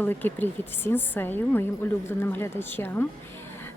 Великий привіт всім сею, моїм улюбленим глядачам.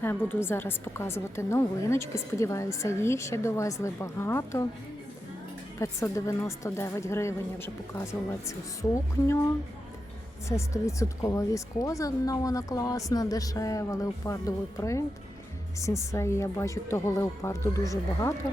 Е, Буду зараз показувати новиночки. Сподіваюся, їх ще довезли багато. 599 гривень я вже показувала цю сукню. Це 100% віскоза, ну, вона класна, дешева, леопардовий принт. Сінсеї я бачу того леопарду дуже багато.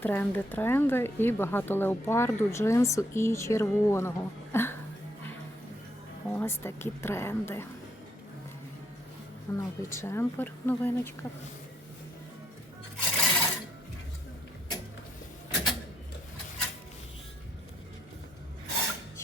Тренди, тренди і багато леопарду, джинсу і червоного. Ось такі тренди. Новий джемпер в новиночках. –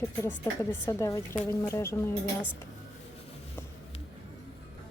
459 гривень мереженої в'язки.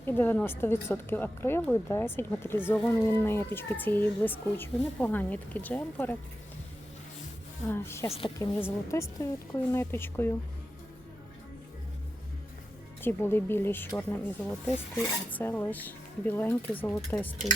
І 90% акрилу і 10 металізованої ниточки цієї блискучої. Непогані такі джемпери. А, ще з таким є золотистою ниточкою. Ті були білі з чорним і золотистий, а це лише біленький золотистий.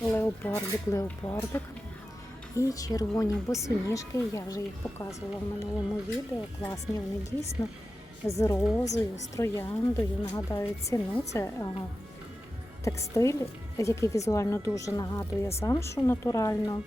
Леопардик, леопардик. І червоні босоніжки, я вже їх показувала в минулому відео. Класні вони дійсно з розою, з трояндою. Нагадаю ціну. Це а, текстиль, який візуально дуже нагадує замшу натурально.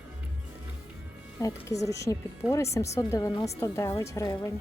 Е, Такі зручні підбори 799 гривень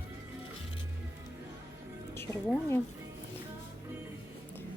червоні.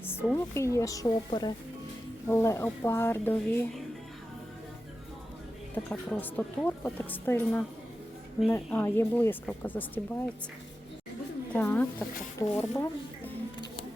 Сумки є, шопери, леопардові. Така просто торба текстильна. Не, а, є блискавка, застібається. Так, така торба.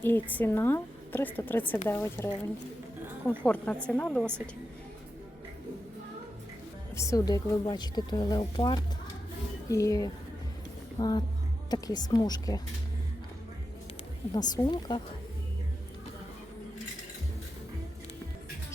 І ціна 339 гривень. Комфортна ціна досить. Всюди, як ви бачите, той леопард і а, такі смужки на сумках.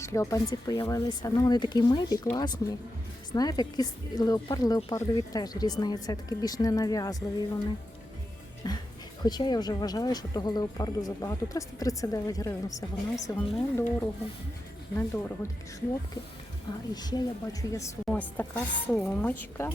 Шльопанці появилися. Ну, вони такі милі, класні. Знаєте, якісь леопард, леопардові теж різниця, такі більш ненав'язливі вони. Хоча я вже вважаю, що того леопарду забагато. 339 гривень всього на всього недорого. Недорого такі шльопки. А і ще я бачу є сумка. Ось така сумочка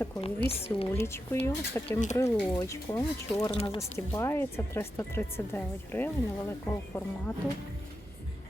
такою вісюлечкою, з таким брелочком. Чорна застібається, 339 гривень невеликого формату.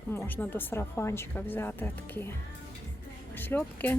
Можна до сарафанчика взяти такі шльопки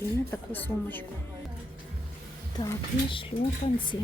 і таку сумочку. Так, є шльопанці.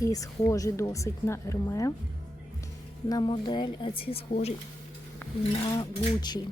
І схожі досить на Ерме на модель, а ці схожі на Gucci.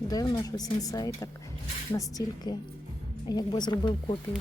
Дивно, що сенсей так настільки, якби зробив копію.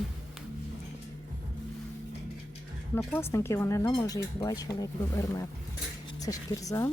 Ну, класненькі вони, нам може їх бачили, якби в Ерме. Це шкірза.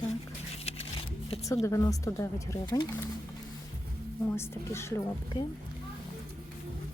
Так, 599 гривень. Ось такі шльопки.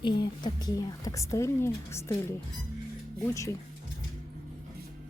І такі текстильні стилі Gucci.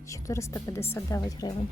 459 гривень.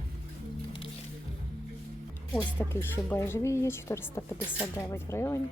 Ось такий ще бежеві є, 459 гривень.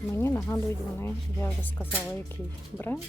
Мені нагадують вони, я вже сказала, який бренд.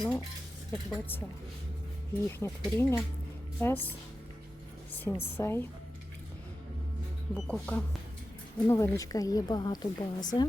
Ну, якби це їхнє творіння S Sensei буковка. В новиночках є багато бази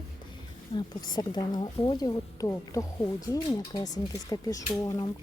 е, повсякденного одягу, тобто худі, м'якесенькі з капюшоном.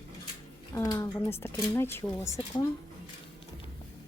Вони з таким начосиком.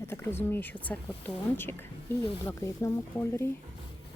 Я так розумію, що це котончик. І є в блакитному кольорі,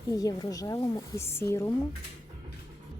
і є в рожевому, і сірому.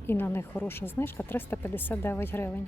І на них хороша знижка 359 гривень.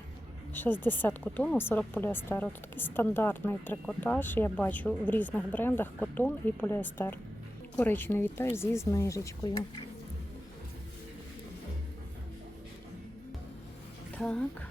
60 котону, 40 поліестеру. Тут такий стандартний трикотаж. Я бачу в різних брендах котон і поліестер. Коричневий теж зі знижечкою. Так.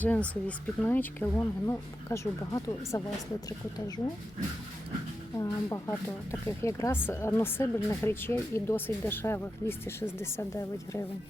Джинсові спіднички, лонги. Ну, покажу, багато завесли трикотажу. Багато таких якраз носибельних речей і досить дешевих 269 гривень.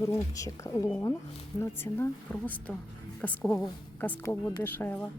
Рубчик лонг. Ну, ціна просто казково, казково дешева.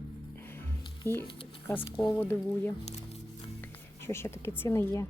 І казково дивує. Що ще такі ціни є?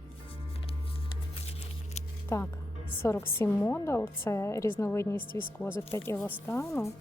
Так, 47 модел, це різновидність віскози 5 еластану.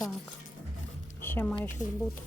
Так, ще має щось бути.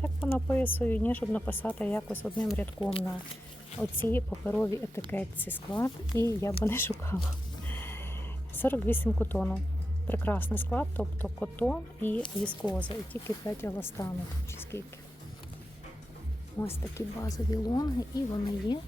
Так понаписую, ні, щоб написати якось одним рядком на оці паперові етикетці склад, і я б не шукала. 48 котону. Прекрасний склад, тобто котон і віскоза, і тільки 5 еластану, чи скільки. Ось такі базові лонги, і вони є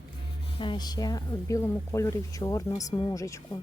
е, ще в білому кольорі в чорну смужечку.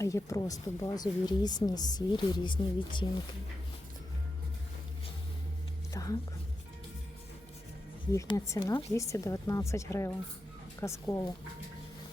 А є просто базові різні, сірі, різні відтінки. Так. Їхня ціна 219 гривень. Казково.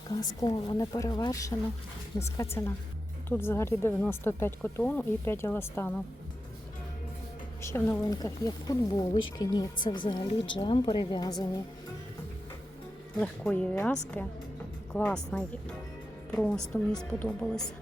Казково, не перевершено. Низька ціна. Тут взагалі 95 котону і 5 еластану. Ще в новинках є футболочки. Ні, це взагалі джемпери в'язані. Легкої в'язки. Класний. Просто мені сподобалося.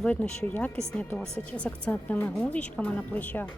Видно, що якісні досить з акцентними гудочками на плечах.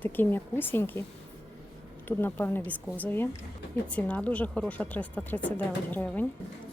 Такі м'якусінькі. Тут, напевне, віскозові. І ціна дуже хороша 339 гривень.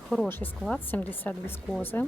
Хороший склад 70 віскози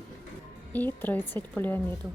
і 30 поліаміду.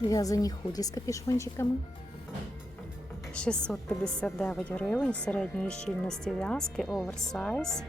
В'язані худі з капішончиками. 659 гривень середньої щільності в'язки, оверсайз.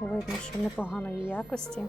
Видно, що непоганої якості.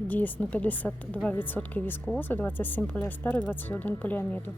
Дійсно 52% віскози, 27 поліестеру, 21 поліаміду.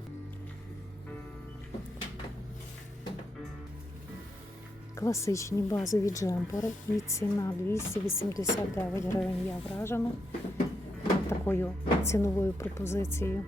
Класичні базові джемпери і ціна 289 гривень. Я вражена такою ціновою пропозицією.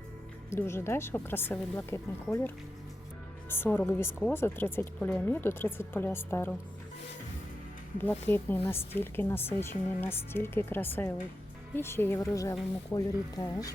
Дуже дешево, красивий блакитний колір. 40 віскози, 30 поліаміду, 30 поліестеру. Блакитний настільки насичений, настільки красивий. І ще є в рожевому кольорі теж.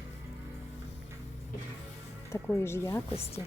Такої ж якості.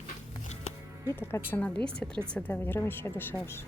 І така ціна 239 гривень ще дешевше.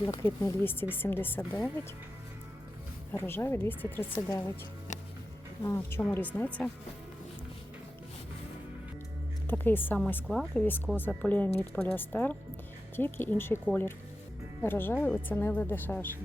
Блакитний 289, а рожевий 239. А в чому різниця? Такий самий склад, віскоза, поліамід, поліестер, тільки інший колір. Рожевий оцінили дешевше.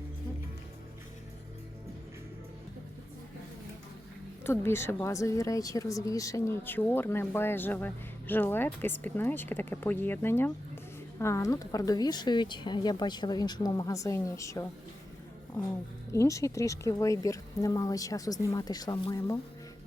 Тут більше базові речі розвішані, чорне, бежеве, жилетки, спіднички, таке поєднання. А, ну, тепер довішують. Я бачила в іншому магазині, що о, інший трішки вибір. Не мала часу знімати, йшла мимо.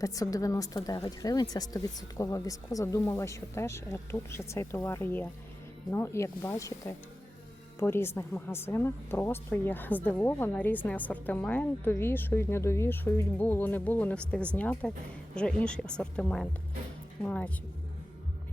599 гривень, це 100% віскоза. Думала, що теж е, тут вже цей товар є. Ну, як бачите, по різних магазинах просто я здивована, різний асортимент, довішують, не довішують, було, не було, не встиг зняти, вже інший асортимент.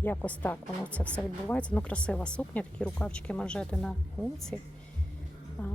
Якось так воно це все відбувається. Ну, красива сукня, такі рукавчики манжети на гумці.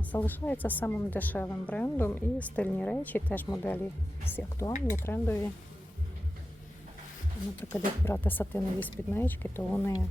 Залишається самим дешевим брендом і стильні речі, теж моделі всі актуальні, трендові. Наприклад, як брати сатинові спіднички, то вони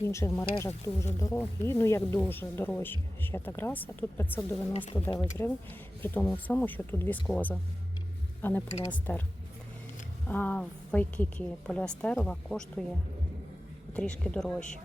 в інших мережах дуже дорогі. Ну як дуже дорожчі. Ще так раз, а тут 599 гривень, при тому всьому, що тут віскоза, а не поліестер. А в Вайкікі поліестерова коштує трішки дорожче.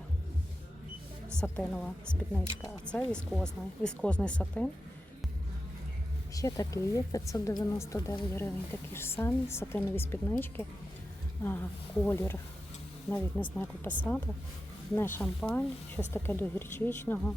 Сатинова спідничка, а це віскозний, віскозний сатин. Ще такий є 599 гривень, такі ж самі сатинові спіднички. А, колір, навіть не знаю, як описати. Не шампань, щось таке до гірчичного.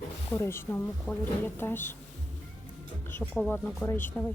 В коричневому кольорі є теж шоколадно-коричневий.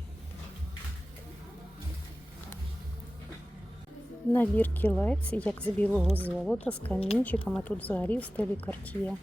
Набір кілець, як з білого золота, з камінчиками. Тут взагалі в стилі карт'є.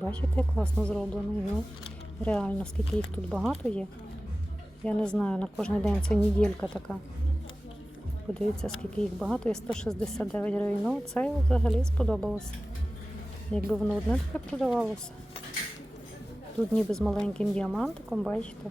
Бачите, як класно зроблений. Ну, реально, скільки їх тут багато є. Я не знаю, на кожен день це неділька така. Подивіться, скільки їх багато, є 169 гривень. Ну, це взагалі сподобалося. Якби воно одне таке продавалося. Тут ніби з маленьким діамантиком, бачите.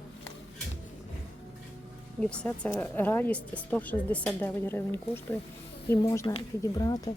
І все це радість 169 гривень коштує. І можна підібрати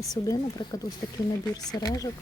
сюди, наприклад, ось такий набір сережок.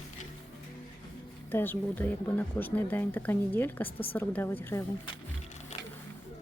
Теж буде якби на кожний день. Така неділька 149 гривень.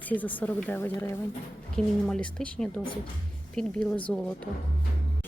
Ці за 49 гривень. Такі мінімалістичні досить під біле золото.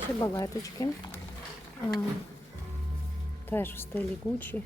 Ще балеточки. А, теж в стилі Гуччі.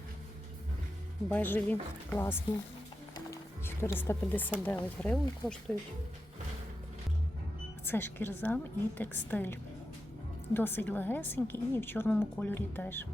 Бежеві, класні. 459 гривень коштують. Це шкірзам і текстиль. Досить легесенький і в чорному кольорі теж.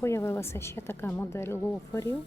Появилася ще така модель лоферів.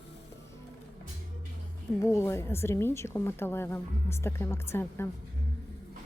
Були з ремінчиком металевим, з таким акцентним.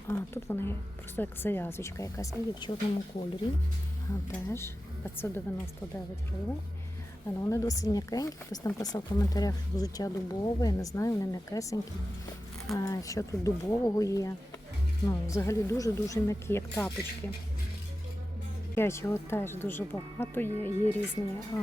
А тут вони просто як зав'язочка якась, і в чорному кольорі. А теж 599 гривень. А, Ну, вони досить м'якенькі. Хтось там писав в коментарях, що взуття дубове, я не знаю, вони м'якесенькі. А, що тут дубового є. Ну, взагалі дуже-дуже м'які, як тапочки. Дитячого теж дуже багато є. Є різні а,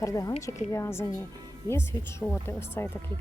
кардиганчики в'язані, є світшоти. Ось цей такий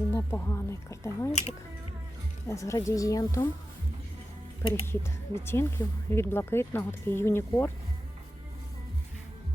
непоганий кардиганчик з градієнтом. Перехід відтінків від блакитного, такий юнікорн.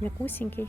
М'якусінький.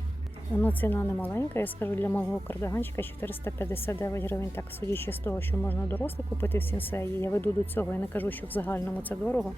Ну, ціна не маленька, я скажу, для малого кардиганчика 459 гривень. Так, судячи з того, що можна дорослий купити в сінсеї. Я веду до цього, я не кажу, що в загальному це дорого.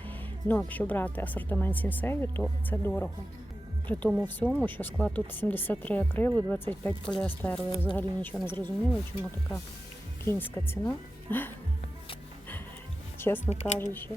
Ну, якщо брати асортимент сінсею, то це дорого. При тому всьому, що склад тут 73 акрилу, 25 поліестеру. Я взагалі нічого не зрозуміла, чому така кінська ціна. Чесно кажучи.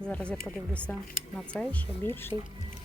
Зараз я подивлюся на цей ще більший,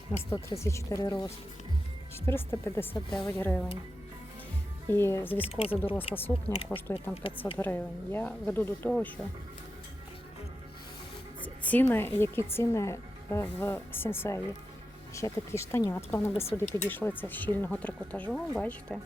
на 134 рост. 459 гривень. І з віскози доросла сукня коштує там 500 гривень. Я веду до того, що ціни, які ціни е, в сенсеї. Ще такі штанятка, вони би сюди підійшли, це з щільного трикотажу, бачите?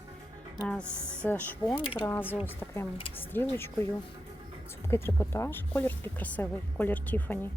З швом зразу, з таким стрілочкою. Цупкий трикотаж, колір такий красивий, колір Тіфані.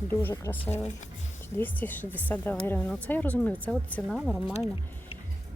Дуже красивий. 269 гривень. Ну це я розумію, це от ціна нормальна.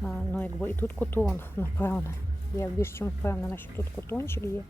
А, ну, якби і тут котон, напевне. Я більш чим впевнена, що тут котончик є.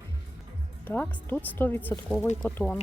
Так, тут 100% котон.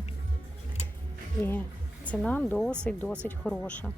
І ціна досить-досить хороша.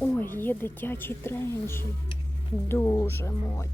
Ой, є дитячі тренчі. Дуже модні,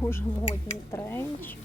дуже модні тренчі.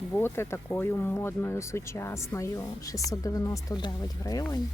Бути такою модною, сучасною. 699 гривень.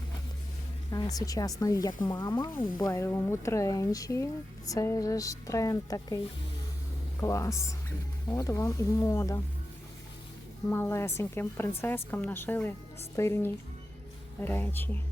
Е, Сучасною, як мама, в бежевому тренчі. Це ж тренд такий клас. От вам і мода. Малесеньким принцескам нашили стильні речі.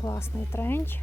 Класний тренч.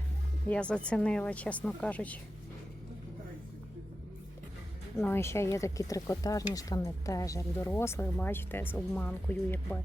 Я зацінила, чесно кажучи. Ну і ще є такі трикотажні штани, теж як дорослих, бачите, з обманкою, якби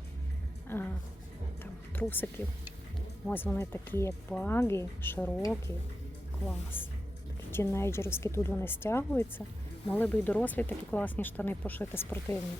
там, трусиків. Ось вони такі, як баги, широкі, клас. Такі тінейджерівські, тут вони стягуються. Могли б і дорослі такі класні штани пошити спортивні,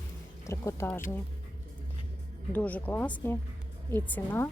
трикотажні. Дуже класні. І ціна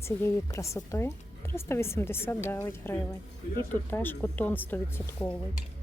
цієї красоти 389 гривень. І тут теж котон 100%.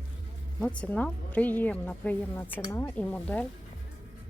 Ну, ціна приємна, приємна ціна і модель.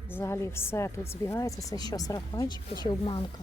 Взагалі все тут збігається. Це що, сарафанчик чи обманка?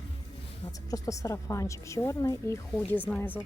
А це просто сарафанчик чорний і худі знизу.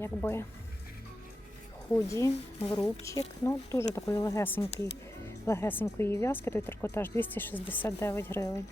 Якби худі, врубчик. Ну, дуже такої легесенький, легесенької в'язки, той трикотаж 269 гривень.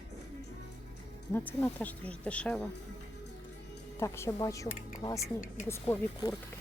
Ну, ціна теж дуже дешева. Так, ще бачу класні бускові куртки.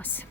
Ось.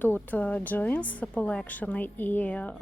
Тут е, джинс полегшений і е,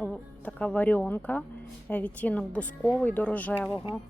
така варіонка, е, відтінок бусковий до рожевого.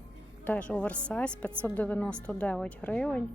Теж оверсайз 599 гривень,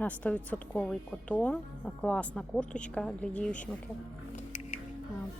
е, 100% котон, класна курточка для дівчинки.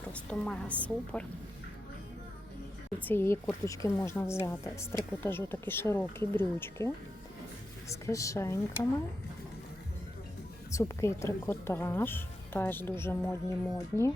Просто мега супер. Цієї курточки можна взяти з трикотажу такі широкі брючки з кишеньками. Цупкий трикотаж, теж дуже модні модні.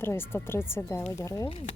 339 гривень.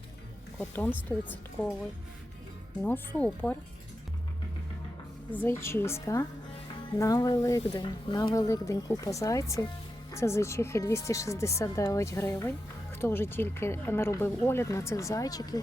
Котон 100%. Ну, супер. Зайчиська на Великдень. На Великдень купа зайців. Це зайчихи 269 гривень. Хто вже тільки не робив огляд на цих зайчиків?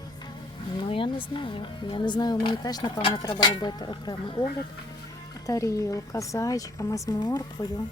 Ну я не знаю. Я не знаю, мені теж напевно треба робити окремий огляд. Тарілка зайчиками з морквою.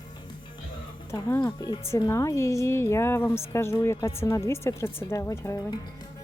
Так, і ціна її, я вам скажу, яка ціна 239 гривень.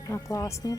А класні.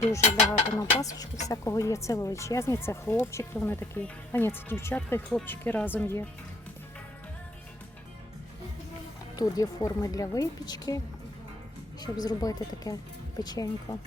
Дуже багато на пасочку всякого є. Це величезні, це хлопчики, вони такі. А ні, це дівчатка і хлопчики разом є. Тут є форми для випічки, щоб зробити таке печенько.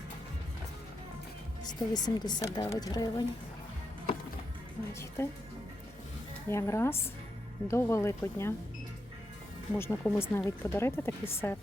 189 гривень. Бачите? Якраз до Великодня. Можна комусь навіть подарити такий сет.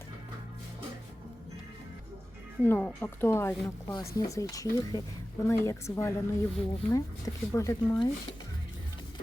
Ну, актуально класні зайчихи. Вони як з валяної вовни, такий вигляд мають.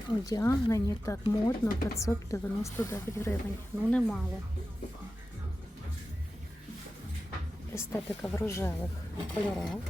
Одягнені так модно 599 гривень. Ну, немало. Естетика в рожевих кольорах.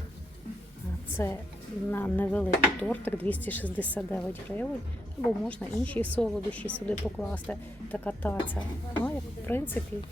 Це на невеликий тортик 269 гривень. Або можна інші солодощі сюди покласти. Така таця. Ну, як в принципі, е,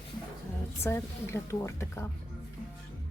це для тортика.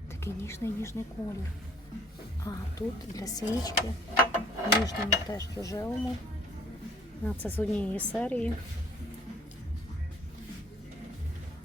Такий ніжний ніжний колір. А тут для свічки. Ніжному теж рожевому. А, Це з однієї серії.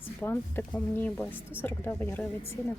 З бантиком ніби 149 гривень ціни.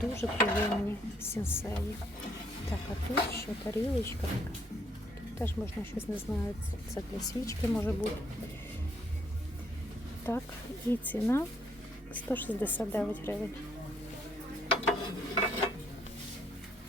Дуже приємні сінсеї. Так, а тут що тарілочка така. Теж можна щось не знаю. це- для свічки може бути. Так, і ціна 169 гривень.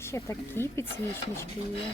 Ще такі підсвічнички є.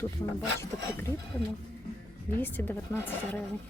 Тут воно, бачите, прикріплено 219 гривень.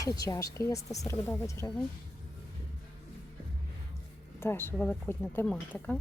Ще чашки є 149 гривень. Теж великодня тематика.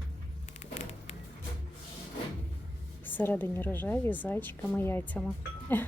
Всередині рожеві зайчиками, яйцями.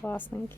Класненькі.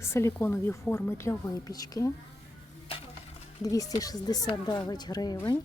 Силіконові форми для випічки. 269 гривень.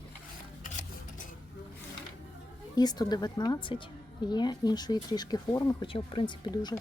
І 119 є іншої трішки форми, хоча, в принципі, дуже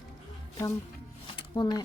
там вони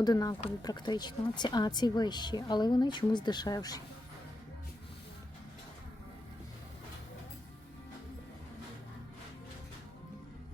одинакові практично. Ці, а, ці вищі, але вони чомусь дешевші.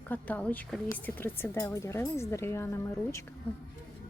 Каталочка 239 гривень з дерев'яними ручками.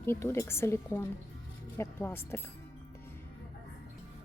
І тут як силікон, як пластик.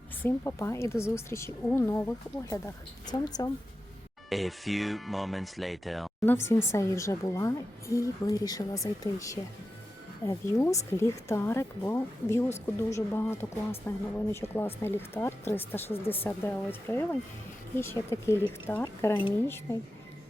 Всім папа і до зустрічі у нових оглядах. Цьом-цьом! A few moments later. На всінсеї вже була і вирішила зайти ще в Юск, ліхтарик, бо в Юску дуже багато класних новиночок, класний ліхтар, 369 гривень. І ще такий ліхтар керамічний.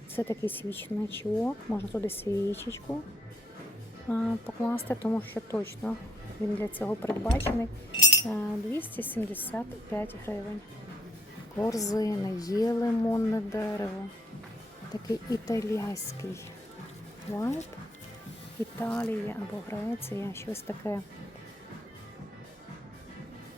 Це такий свічничок, можна туди свічечку покласти, тому що точно він для цього передбачений. Е, 275 гривень. Корзини, є лимонне дерево. Такий італійський вайб. Італія або Греція, щось таке.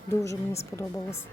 Дуже мені сподобалося.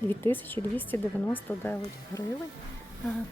2299 гривень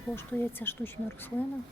коштує ця штучна рослина.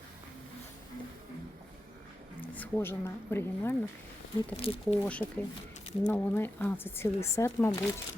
Схожа на оригінальну. І такі кошики. Ну, вони, а, це цілий сет, мабуть.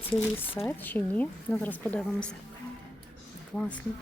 Цілий сет чи ні? Ну, зараз подивимося. Класно.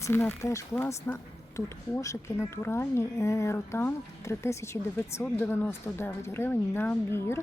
Ціна теж класна. Тут кошики натуральні, ротан 3999 гривень набір.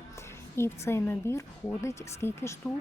І в цей набір входить скільки штук?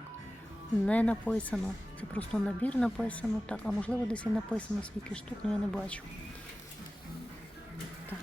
Не написано. Це просто набір написано. Так, а можливо десь і написано скільки штук, але я не бачу. Так.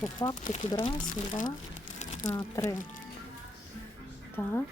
По факту тут раз, два, три. Так.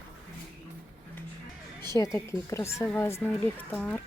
Ще такий красивезний ліхтар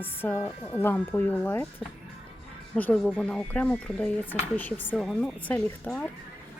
з лампою LED. Можливо, вона окремо продається вище всього. Ну, це ліхтар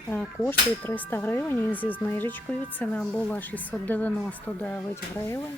е, коштує 300 гривень зі знижечкою. Ціна була 699 гривень.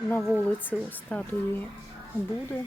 На вулицю статуї буде.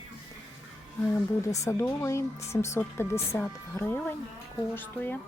Е, Буде садовий, 750 гривень коштує.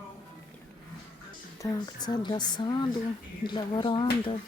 Так, це для саду, для веранди.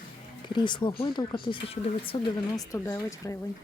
Крісло гойдалка 1999 гривень.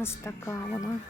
Ось така вона,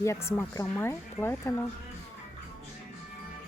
як з макраме, плетена.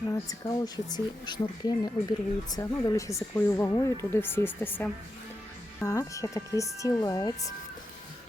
Е, Цікаво, чи ці шнурки не обірвуться. Ну, дивлячись, з якою вагою туди всістися. Так, ще такий стілець.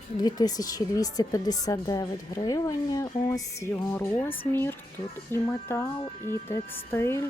2259 гривень. Ось його розмір. Тут і метал, і текстиль,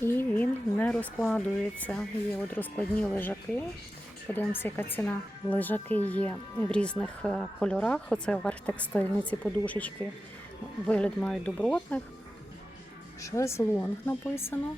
і він не розкладується. Є от розкладні лежаки. Подивимося, яка ціна. Лежаки є в різних е, кольорах. Оце верх текстильний, ці подушечки. Вигляд мають добротних. Шезлонг написано.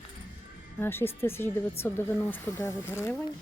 Е, 6999 гривень.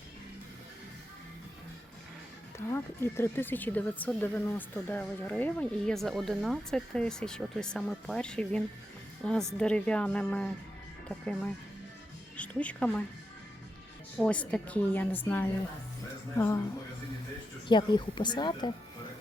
Так, і 3999 гривень. І є за 11 тисяч. Отой саме перший він е, з дерев'яними такими штучками. Ось такі, я не знаю, як їх описати.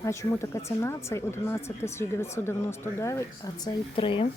А чому така ціна? Цей 11 999, а цей 3.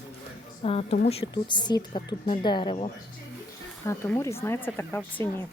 А, тому що тут сітка, тут не дерево. А тому різниця така в ціні.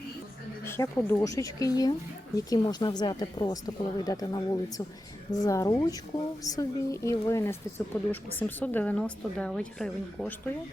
Ще подушечки є, які можна взяти просто, коли ви йдете на вулицю за ручку собі і винести цю подушку. 799 гривень коштує.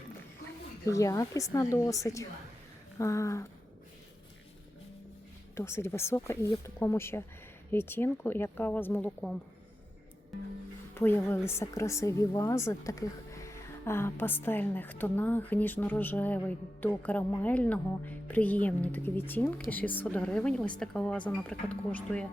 Якісна досить. Досить висока і є в такому ще відтінку, як кава з молоком. Появилися красиві вази в таких пастельних тонах, ніжно-рожевий до карамельного, приємні такі відтінки, 600 гривень. Ось така ваза, наприклад, коштує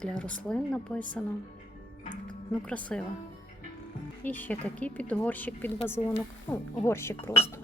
для рослин написано. Ну, красиво. І ще такий під горщик, під вазонок. Ну, горщик просто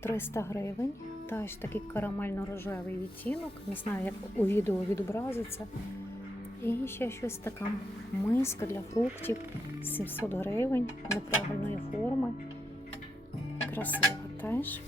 300 гривень. Теж такий карамельно-рожевий відтінок. Не знаю, як у відео відобразиться. І ще щось така миска для фруктів 700 гривень неправильної форми. Красиво теж.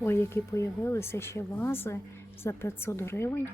Ой, які появилися ще вази за 500 гривень.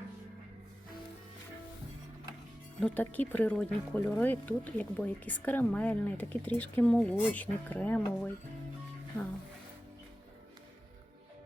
Ну такі природні кольори. Тут якби якийсь карамельний, такий трішки молочний, кремовий.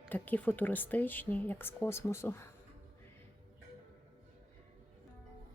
Такі футуристичні, як з космосу.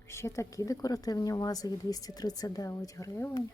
Ще такі декоративні вази є 239 гривень.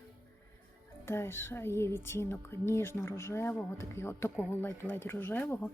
Теж є відтінок ніжно-рожевого, такого, такого ледь-ледь рожевого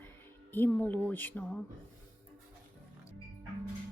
і молочного.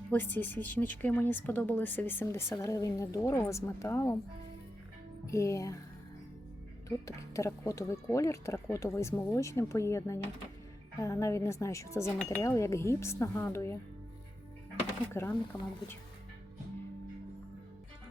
Ось ці свічнички мені сподобалися 80 гривень недорого з металом. І тут такий теракотовий колір, теракотовий з молочним поєднанням. Е, Навіть не знаю, що це за матеріал, як гіпс нагадує. Ну, кераміка, мабуть.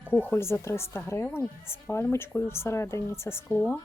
Кухоль за 300 гривень з пальмочкою всередині. Це скло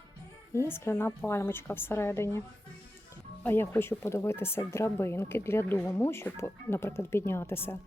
і скляна пальмочка всередині. А я хочу подивитися драбинки для дому, щоб, наприклад, піднятися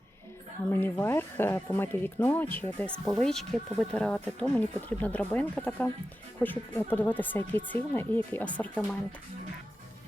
мені вверх, е, помити вікно чи десь полички повитирати, то мені потрібна драбинка така. Хочу е, подивитися, які ціни і який асортимент.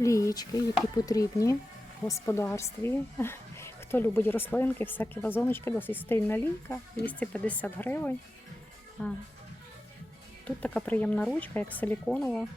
Лієчки, які потрібні в господарстві. Хто любить рослинки, всякі вазоночки, досить стильна лійка, 250 гривень. Тут така приємна ручка, як силіконова.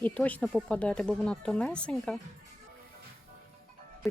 І точно попадете, бо вона тонесенька.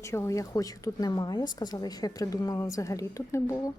Чого я хочу, тут немає. Сказали, що я придумала взагалі тут не було.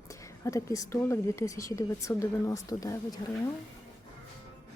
А такий столик 2999 гривень.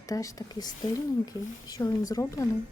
Теж такий стильненький. Що він зроблений?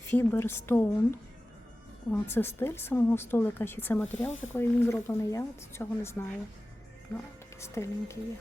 Фіберстоун. Це стиль самого столика, чи це матеріал, якої він зроблений, я от цього не знаю. Ну, такі стильненькі є.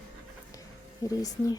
Різні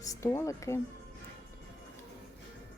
столики.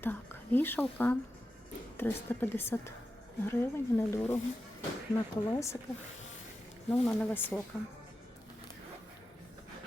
Так, вішалка 350 гривень, недорого. На колесиках. Ну, вона невисока.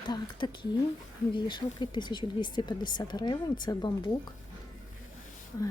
Так, такі вішалки 1250 гривень, це бамбук.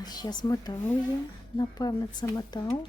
Ще метал є. Напевне, це метал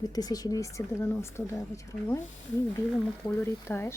2299 гривень. І в білому кольорі теж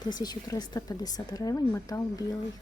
1350 гривень, метал білий.